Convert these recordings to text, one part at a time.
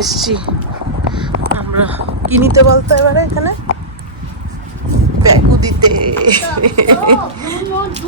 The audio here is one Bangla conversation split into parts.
এসছি। আমরা কি নিতে বলতো এবারে এখানে? ব্যাগু দিতে। Oh, do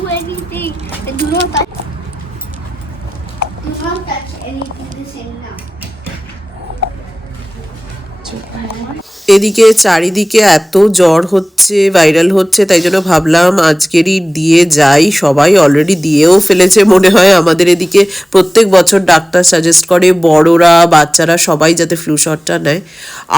এদিকে চারিদিকে এত জ্বর হচ্ছে, ভাইরাল হচ্ছে, তাই জন্য ভাবলাম আজকেরই দিয়ে যাই। সবাই অলরেডি দিয়েও ফেলেছে মনে হয়। আমাদের এদিকে প্রত্যেক বছর ডাক্তার সাজেস্ট করে, বড়রা, বাচ্চারা সবাই যাতে ফ্লু শটটা নেয়।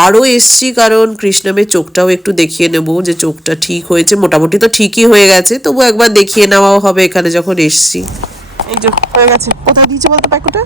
আরও এসছি কারণ কৃষ্ণামের চোখটাও একটু দেখিয়ে নেব যে চোখটা ঠিক হয়েছে। মোটামুটি তো ঠিকই হয়ে গেছে, তবু একবার দেখিয়ে নেওয়াও হবে এখানে যখন এসছি। এই যে, হয়ে গেছে। কোথায় দিয়েছে বলতো প্যাকোটা?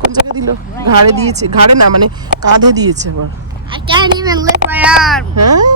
কোন জায়গায় দিল? ঘাড়ে দিয়েছে। ঘাড়ে না মানে কাঁধে দিয়েছে আবার। I can't even lift my arm. হ্যাঁ?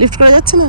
লিফট করা যাচ্ছে না?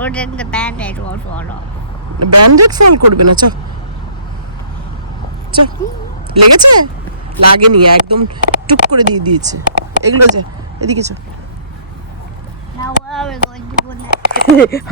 Or then the band-aid will fall off. Band aid fall করবে না চ। চ। লেগেছে? লাগেনি একদম টুক করে দিয়ে দিয়েছে। এগুলো যা এদিকে চ। Now what are we going to do next?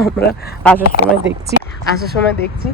আমরা আসার সময় দেখছি আসার সময় দেখছি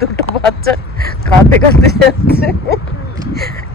দুটো বাচ্চা কাঁদতে কাঁদতে যাচ্ছে।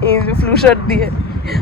এই যে ফ্লু শট দিয়ে।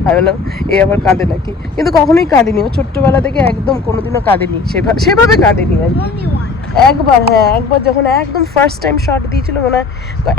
আমি বললাম এ আবার কাঁদে নাকি? কিন্তু কখনোই কাঁদেনি। ও ছোট্টবেলা থেকে একদম কোনোদিনও কাঁদেনি। সেভাবে সেভাবে কাঁদেনি আর কি। একবার হ্যাঁ একবার যখন একদম ফার্স্ট টাইম শট দিয়েছিল মনে হয়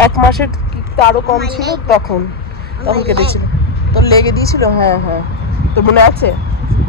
এক মাসের তারও কম ছিল তখন। তখন কেটেছিল। তোর লেগে দিয়েছিল? হ্যাঁ হ্যাঁ। তোর মনে আছে?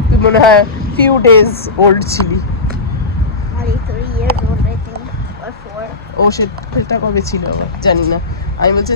তুই মনে হয় ফিউ ডেজ ওল্ড ছিলি. ও সে সেটা কবে ছিল? জানি না। আমি বলছি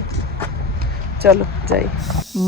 চলো যাই।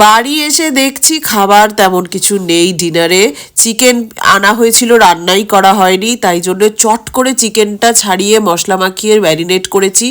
বাড়ি এসে দেখছি খাবার তেমন কিছু নেই ডিনারে। চিকেন আনা হয়েছিল রান্নাই করা হয়নি তাই জন্য চট করে চিকেনটা ছাড়িয়ে মশলা মাখিয়ে ম্যারিনেট করেছি।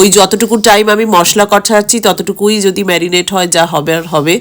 ওই যতটুকু টাইম আমি মশলা কষাচ্ছি ততটুকুই যদি ম্যারিনেট হয় যা হবে আর হবে।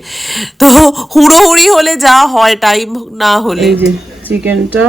তো হুড়োহুড়ি হলে যা হয় টাইম না হলে। এই যে চিকেনটা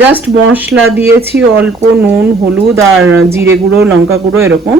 জাস্ট মশলা দিয়েছি অল্প নুন হলুদ আর জিরে গুঁড়ো লঙ্কা গুঁড়ো এরকম।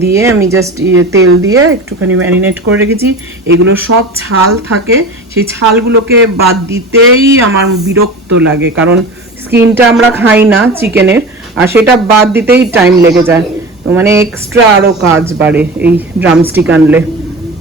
দিয়ে আমি জাস্ট ইয়ে তেল দিয়ে একটুখানি ম্যারিনেট করে রেখেছি। এগুলো সব ছাল থাকে। সেই ছালগুলোকে বাদ দিতেই আমার বিরক্ত লাগে, কারণ স্কিনটা আমরা খাই না চিকেনের, আর সেটা বাদ দিতেই টাইম লেগে যায়। তো মানে এক্সট্রা আরও কাজ বাড়ে এই ড্রামস্টিক আনলে।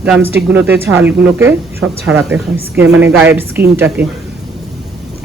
ড্রামস্টিকগুলোতে ছালগুলোকে সব ছাড়াতে হয় স্কি- মানে গায়ের স্কিনটাকে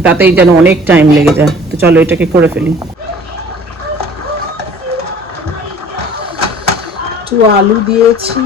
তাতেই যেন অনেক টাইম লেগে যায়। তো চলো এটাকে করে ফেলি। একটু আলু দিয়েছি।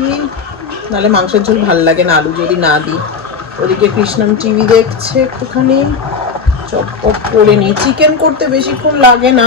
নাহলে মাংসের ঝোল ভালো লাগে না, আলু যদি না দিই। ওদিকে কৃষ্ণম টিভি দেখছে একটুখানি। চটপট করে নিই। চিকেন করতে বেশিক্ষণ লাগে না,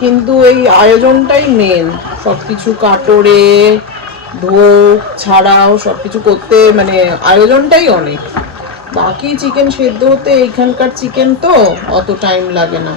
কিন্তু এই আয়োজনটাই মেন সব কিছু কাটরে ধোক, ছাড়াও সব কিছু করতে মানে আয়োজনটাই অনেক। বাকি চিকেন সেদ্ধ হতে এইখানকার চিকেন তো অত টাইম লাগে না।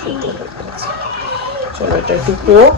চলো, জায়গাটা চলো এটা একটু হোক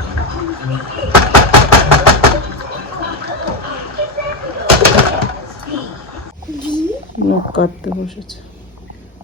মুখ কাটতে বসেছে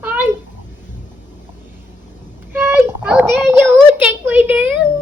Hi. Hi. How dare you take my name?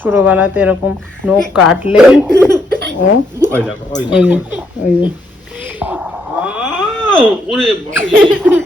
ছোটবেলাতে এরকম নখ কাটলে ও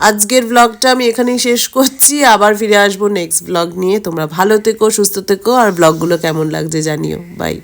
আজকের ব্লগটা আমি এখানেই শেষ করছি। আবার ফিরে আসব নেক্সট ব্লগ নিয়ে। তোমরা ভালো থেকো সুস্থ থেকো আর ব্লগগুলো কেমন লাগছে জানিও। বাই